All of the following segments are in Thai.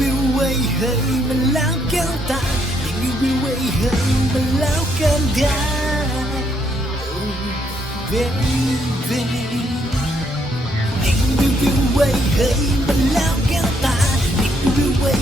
วิวไว้เฮ้ยมันแล้วแก้วตารีวิวไว้เฮ้ยมันแล้วกันได้ Oh, baby รีวิวไว้เฮ้ยมันแล้วแก้วตารีวิวไว้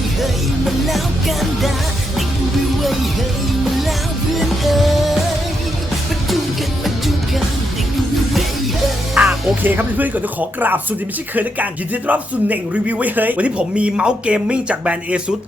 เคครับเพื่อนๆก่อนจะขอกราบสุดที่ไม่ใช่เคยในการยินดีต้อนรับสู่เน่งรีวิวไว้เฮ้ยวันนี้ผมมีเมาส์เกมมิ่งจากแบรนด์ ASUS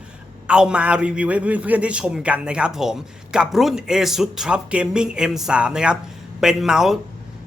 เอามารีวิวให้เพื่อนๆได้ชมกันนะครับผมกับรุ่น ASUS Trop Gaming M3 นะครับเป็นเมาส์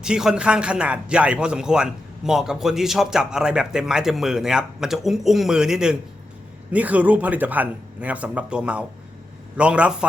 ที่ค่อนข้างขนาดใหญ่พอสมควรเหมาะกับคนที่ชอบจับอะไรแบบเต็มไม้เต็มมือนะครับมันจะอุ้งอุ้งมือนิดนึง นี่คือรูปผลิตภัณฑ์นะครับสำหรับตัวเมาส์รองรับไฟ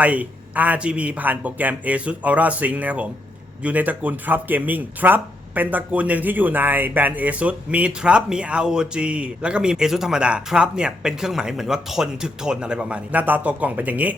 RGB ผ่านโปรแกรม ASUS Aura Sync นะครับผมอยู่ในตระกูล Trop Gaming Trop เป็นตระกูลหนึ่งที่อยู่ในแบรนด์ ASUS มี Trop มี ROG แล้วก็มี ASUS ธรรมดา Trop เนี่ยเป็นเครื่องหมายเหมือนว่าทนถึกทนอะไรประมาณนี้ หน้าตาตัวกล่องเป็นอย่างนี้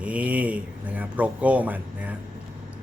นี่นะครับโลโก้มันนะฮะ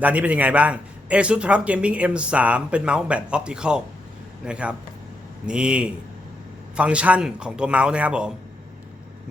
ด้านนี้เป็นยังไงบ้าง ASUS Trop Gaming M3 เป็นเมาส์แบบ Optical นะครับ นี่ฟังก์ชันของตัวเมาส์นะครับผม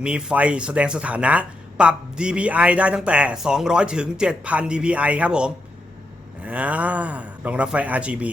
มีไฟแสดงสถานะปรับ DPI ได้ตั้งแต่ 200 ถึง 7,000 DPI ครับผม อ่า รองรับไฟ RGB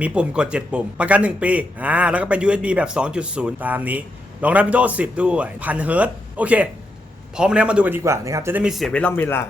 มีปุ่มกด 7 ปุ่ม ประกัน 1 ปี อ่า แล้วก็เป็น USB แบบ 2.0 ตามนี้ รองรับ Windows 10 ด้วยพันเฮิร์ตโอเค พร้อมแล้วมาดูกันดีกว่านะครับ จะได้ม่เสียเวลาเวลา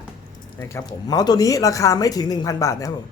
นะครับผม เมาส์ตัวนี้ราคาไม่ถึง 1,000 บาทนะครับผม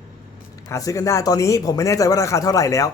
หาซื้อกันได้ ตอนนี้ผมไม่แน่ใจว่าราคาเท่าไหร่แล้ว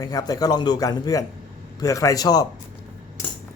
นะครับ แต่ก็ลองดูกันเพื่อนๆ เผื่อใครชอบ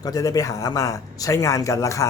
ก็จะได้ไปหามาใช้งานกันราคา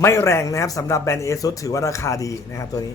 ไม่แรงนะครับสำหรับแบรนด์ ASUS ถือว่าราคาดีนะครับตัวนี้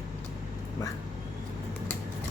มา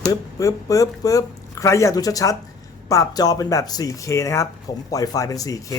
ปึ๊บปึ๊บปึ๊บปึ๊บใครอยากดูชัดๆ ปรับจอเป็นแบบ 4K นะครับ ผมปล่อยไฟล์เป็น 4K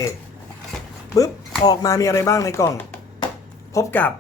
ปึ๊บ ออกมามีอะไรบ้างในกล่อง พบกับ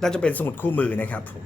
น่าจะเป็นสมุดคู่มือนะครับผม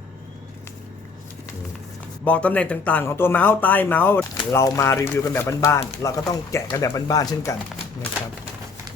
บอกตำแหน่งต่างๆ ของตัวเมาส์ใต้เมาส์ เรามารีวิวกันแบบบ้านๆ เราก็ต้องแกะกันแบบบ้านๆ เช่นกันนะครับ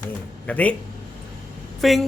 นี่แบบนี้ ฟิง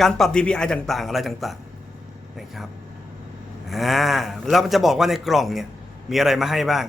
การปรับ DPI ต่างๆ อะไรต่างๆ นะครับ อ่าแล้วมันจะบอกว่าในกล่องเนี่ย มีอะไรมาให้บ้าง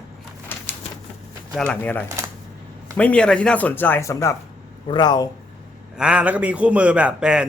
ด้านหลังมีอะไร ไม่มีอะไรที่น่าสนใจสำหรับเราอ่าแล้วก็มีคู่มือแบบเป็น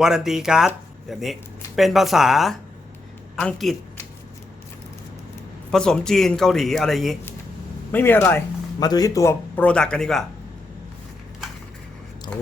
วารันตีการ์ดแบบนี้ เป็นภาษาอังกฤษ ผสมจีนเกาหลีอะไรอย่างนี้ ไม่มีอะไรมาดูที่ตัวโปรดักต์กันดีกว่าโอ้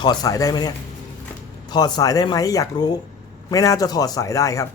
ถอดสายได้ไหมเนี่ย ถอดสายได้ไหมอยากรู้ ไม่น่าจะถอดสายได้ครับ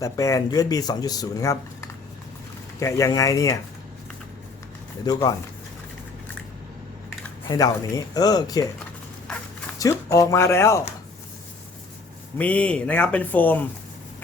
แต่เป็น USB 2.0 ครับ แกะยังไงเนี่ย เดี๋ยวดูก่อน ให้เดานี้ เออโอเค ชึบออกมาแล้ว มีนะครับเป็นโฟม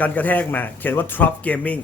กันกระแทกมา เขียนว่า Trop Gaming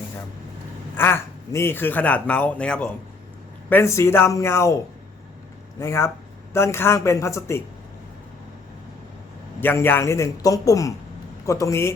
นะครับ อะ นี่คือขนาดเมาส์นะครับผม เป็นสีดำเงา นะครับ ด้านข้างเป็นพลาสติกยางๆนิดหนึ่งตรงปุ่ม ดตรงนี้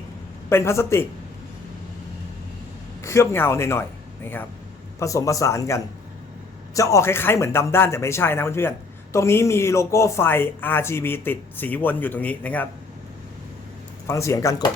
เป็นพลาสติก เคลือบเงาหน่อยๆนะครับ ผสมผสานกัน จะออกคล้ายๆเหมือนดำด้านแต่ไม่ใช่นะเพื่อนๆตรงนี้มีโลโก้ไฟ RGB ติดสีวนอยู่ตรงนี้นะครับ ฟังเสียงการกด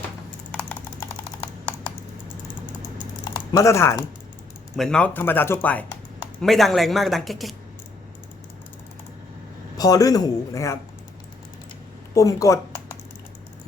มาตรฐานเหมือนเมาส์ธรรมดาทั่วไป ไม่ดังแรงมากดังแก๊กๆพอลื่นหูนะครับ ปุ่มกด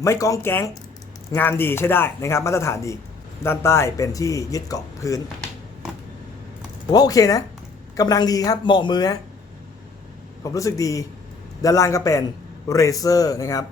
ไม่ก้องแก๊ง งานดีใช้ได้นะครับมาตรฐานดีด้านใต้เป็นที่ยึดเกาะพื้นผมว่าโอเคนะกำลังดีครับเหมาะมือนะผมรู้สึกดี ด้านล่างก็เป็นเรเซอร์นะครับ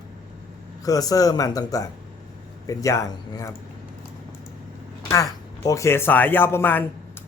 เคอร์เซอร์มันต่างๆ เป็นยางนะครับอะโอเคสายยาวประมาณ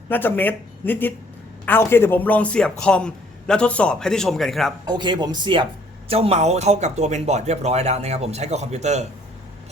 น่าจะเมตรนิดๆอะโอเคเดี๋ยวผมลองเสียบคอมแล้วทดสอบให้ได้ชมกันครับ โอเคผมเสียบเจ้าเมาส์เข้ากับตัวเมนบอร์ดเรียบร้อยแล้วนะครับ ผมใช้กับคอมพิวเตอร์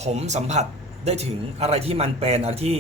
ผมสัมผัสได้ถึงอะไรที่มันเป็นอะไรที่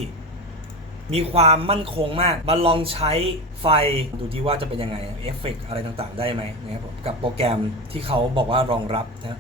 มีความมั่นคงมาก มาลองใช้ไฟดูดีว่าจะเป็นยังไง เอฟเฟกต์อะไรต่างๆ ได้ไหมนะครับผมกับโปรแกรมที่เขาบอกว่ารองรับนะ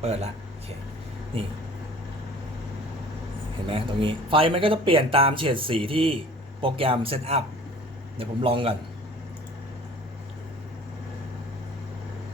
เปิดละโอเคนี่ เห็นไหมตรงนี้ ไฟมันก็จะเปลี่ยนตามเฉดสีที่โปรแกรมเซตอัพเดี๋ยวผมลองก่อน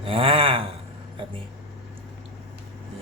อ่าแบบนี้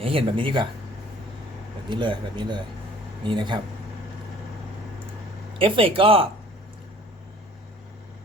ให้เห็นแบบนี้ดีกว่า นี้เลยแบบนี้เลย นี่นะครับเอฟเฟกก็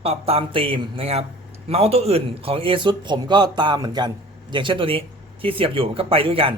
ปรับตามธีมนะครับ เมาส์ตัวอื่นของ ASUS ผมก็ตามเหมือนกัน อย่างเช่นตัวนี้ที่เสียบอยู่มันก็ไปด้วยกัน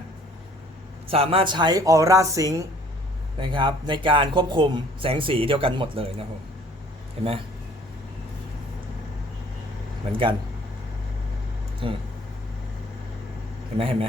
สามารถใช้ Aura Sync นะครับ ในการควบคุมแสงสีเดียวกันหมดเลยนะครับเห็นไหมเหมือนกันเห็นไหมเห็นไหม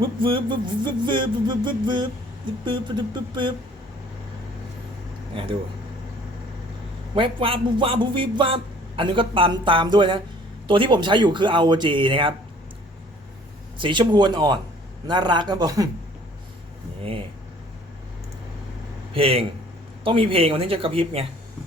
วึบวึบวึบวึบวึบวึบวึบวึบวึบวึบวึบวึบวึบวึบอะดูเว็บวาบวาบวิบวาบอันนี้ก็ตามตามด้วยนะ ตัวที่ผมใช้อยู่คือ ROG นะครับ สีชมพูอ่อน น่ารักครับผมนี่เพลงต้องมีเพลงมันถึงจะกระพริบไง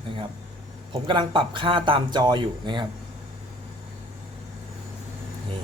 นะครับ ผมกำลังปรับค่าตามจออยู่นะครับนี่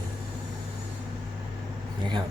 นะครับ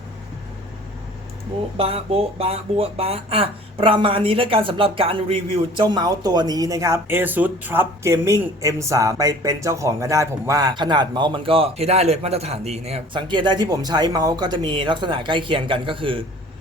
โบบาโบบาบัวบาอะ ประมาณนี้แล้วกันสำหรับการรีวิวเจ้าเมาส์ตัวนี้นะครับ ASUS TRUP Gaming M3 ไปเป็นเจ้าของก็ได้ ผมว่าขนาดเมาส์มันก็ใช้ได้เลยมาตรฐานดีนะครับ สังเกตได้ที่ผมใช้เมาส์ก็จะมีลักษณะใกล้เคียงกันก็คือ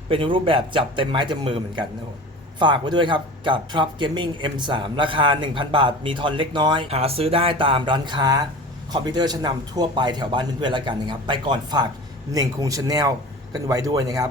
เป็นรูปแบบจับเต็มไม้เต็มมือเหมือนกันนะครับฝากไว้ด้วยครับ กับ TRUP Gaming M3 ราคา 1,000 บาท มีทอนเล็กน้อย หาซื้อได้ตามร้านค้า คอมพิวเตอร์ชั้นนำทั่วไปแถวบ้านเพื่อนๆแล้วกันนะครับ ไปก่อนฝากหนึ่งคุงชาแนลกันไว้ด้วยนะครับ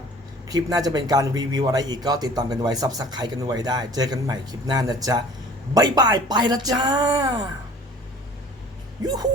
คลิปหน่าจะเป็นการรีวิวอะไรอีกก็ติดตามกันไว้ซับสไครต์กันไว้ได้ เจอกันใหม่คลิปหน้านะจ๊ะบายบายไปละจ้ายูฮู